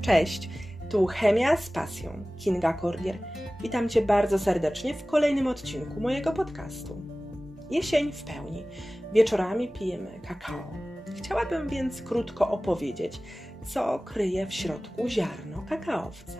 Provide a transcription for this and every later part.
Cześć, tu Chemia z pasją, Kinga Cordier. Witam Cię bardzo serdecznie w kolejnym odcinku mojego podcastu. Jesień w pełni. Wieczorami pijemy kakao. Chciałabym więc krótko opowiedzieć, co kryje w środku ziarno kakaowca.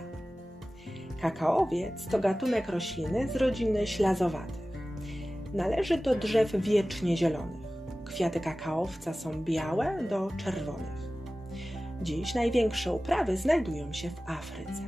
Kakaowiec to gatunek rośliny z rodziny ślazowatych. Należy do drzew wiecznie zielonych. Kwiaty kakaowca są białe do czerwonych. Dziś największe uprawy znajdują się w Afryce.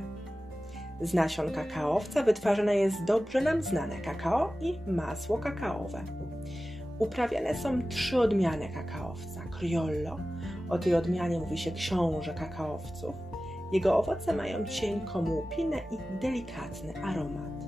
Z nasion kakaowca wytwarzane jest dobrze nam znane kakao i masło kakaowe. Uprawiane są trzy odmiany kakaowca: Criollo, o tej odmianie mówi się książę kakaowców. Jego owoce mają cienką łupinę i delikatny aromat.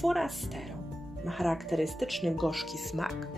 Forastero ma charakterystyczny gorzki smak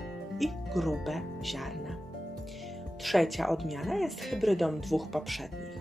i grube ziarna. Trzecia odmiana jest hybrydą dwóch poprzednich.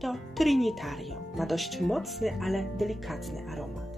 To Trinitario. Ma dość mocny, ale delikatny aromat.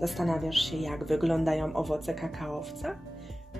Zastanawiasz się, jak wyglądają owoce kakaowca?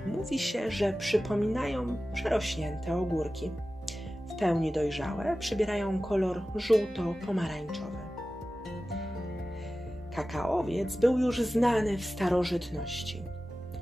Mówi się, że przypominają przerośnięte ogórki. W pełni dojrzałe przybierają kolor żółto-pomarańczowy. Kakaowiec był już znany w starożytności.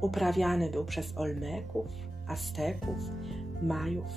Uprawiany był przez Olmeków, Azteków, Majów.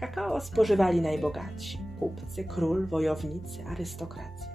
Kakao spożywali najbogatsi kupcy, król, wojownicy, arystokracja.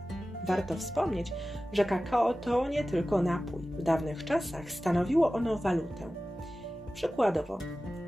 Warto wspomnieć, że kakao to nie tylko napój. W dawnych czasach stanowiło ono walutę. Przykładowo,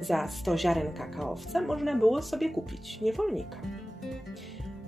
za 100 ziaren kakaowca można było sobie kupić niewolnika.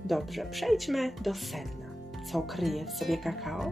Dobrze, przejdźmy do sedna. Co kryje w sobie kakao?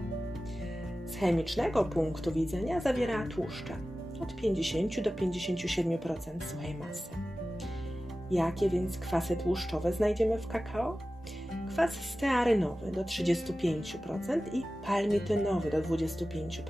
Z chemicznego punktu widzenia zawiera tłuszcze od 50 do 57% suchej masy. Jakie więc kwasy tłuszczowe znajdziemy w kakao? Kwas stearynowy do 35% i palmitynowy do 25%.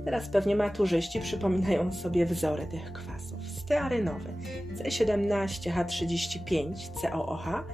I teraz pewnie maturzyści przypominają sobie wzory tych kwasów. Stearynowy C17H35COOH,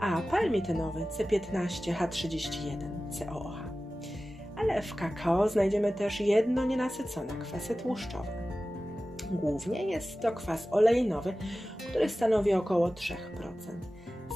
a palmitynowy C15H31COOH. Ale w kakao znajdziemy też jedno nienasycone kwasy tłuszczowe. Głównie jest to kwas olejnowy, który stanowi około 3%.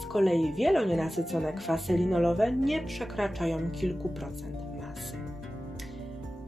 Z kolei wielonienasycone kwasy linolowe nie przekraczają kilku procent masy.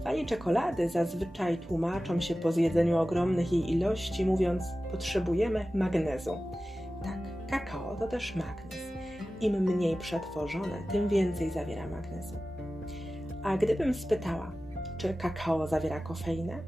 Fani czekolady zazwyczaj tłumaczą się po zjedzeniu ogromnych jej ilości, mówiąc: Potrzebujemy magnezu. Tak, kakao to też magnez. Im mniej przetworzone, tym więcej zawiera magnezu. A gdybym spytała, czy kakao zawiera kofeinę,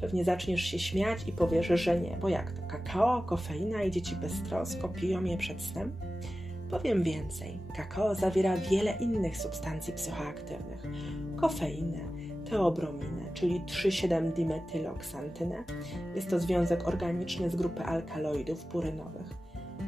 pewnie zaczniesz się śmiać i powiesz, że nie, bo jak to? Kakao, kofeina i dzieci beztrosko piją je przed snem? Powiem więcej. Kakao zawiera wiele innych substancji psychoaktywnych. Kofeinę, teobrominę, czyli 3,7-dimetyloksantynę. Jest to związek organiczny z grupy alkaloidów purynowych.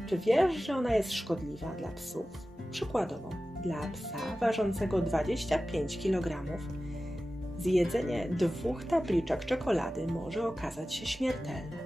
Czy wiesz, że ona jest szkodliwa dla psów? Przykładowo, dla psa ważącego 25 kg zjedzenie dwóch tabliczek czekolady może okazać się śmiertelne.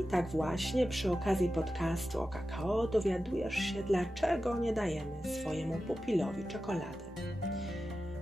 I tak właśnie przy okazji podcastu o kakao dowiadujesz się, dlaczego nie dajemy swojemu pupilowi czekolady.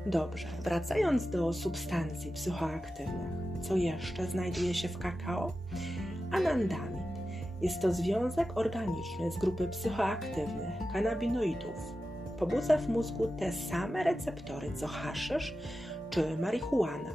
Dobrze, wracając do substancji psychoaktywnych, co jeszcze znajduje się w kakao? Anandamid. Jest to związek organiczny z grupy psychoaktywnych kanabinoidów. Pobudza w mózgu te same receptory co haszysz czy marihuana.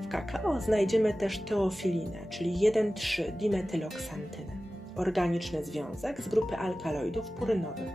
W kakao znajdziemy też teofilinę, czyli 1,3-dimetyloksantynę. Organiczny związek z grupy alkaloidów purynowych.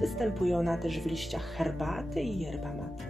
Występuje ona też w liściach herbaty i yerba mate.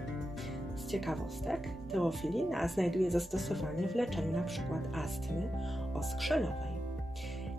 Z ciekawostek, teofilina znajduje zastosowanie w leczeniu np. astmy oskrzelowej.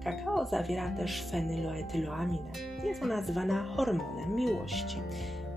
Kakao zawiera też fenyloetyloaminę. Jest ona zwana hormonem miłości.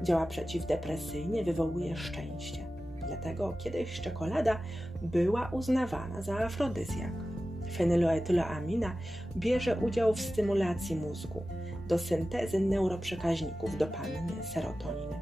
Działa przeciwdepresyjnie, wywołuje szczęście. Dlatego kiedyś czekolada była uznawana za afrodyzjak. Fenyloetyloamina bierze udział w stymulacji mózgu do syntezy neuroprzekaźników dopaminy, serotoniny.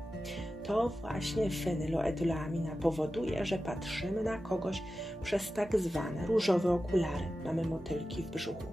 To właśnie fenyloetyloamina powoduje, że patrzymy na kogoś przez tak zwane różowe okulary. Mamy motylki w brzuchu.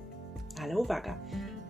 Ale uwaga,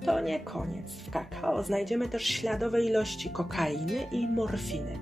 to nie koniec. W kakao znajdziemy też śladowe ilości kokainy i morfiny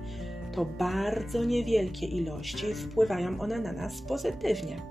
to bardzo niewielkie ilości i wpływają one na nas pozytywnie.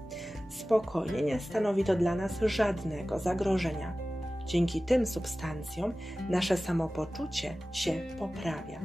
Spokojnie nie stanowi to dla nas żadnego zagrożenia. Dzięki tym substancjom nasze samopoczucie się poprawia,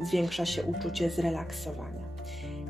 zwiększa się uczucie zrelaksowania.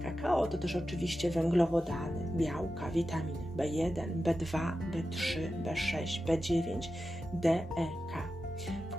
Kakao to też oczywiście węglowodany, białka, witaminy B1, B2, B3, B6, B9, D, E, K.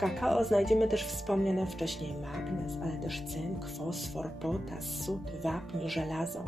kakao znajdziemy też wspomniane wcześniej magnez, ale też cynk, fosfor, potas, sód, wapń, żelazo.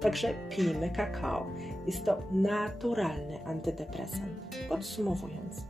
Także pijmy kakao. Jest to naturalny antydepresant. Podsumowując,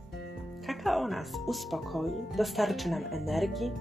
kakao nas uspokoi, dostarczy nam energii,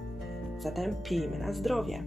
zatem pijmy na zdrowie.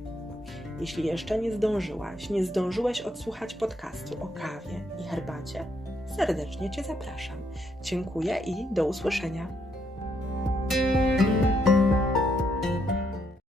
Jeśli jeszcze nie zdążyłaś, nie zdążyłeś odsłuchać podcastu o kawie i herbacie, serdecznie Cię zapraszam. Dziękuję i do usłyszenia.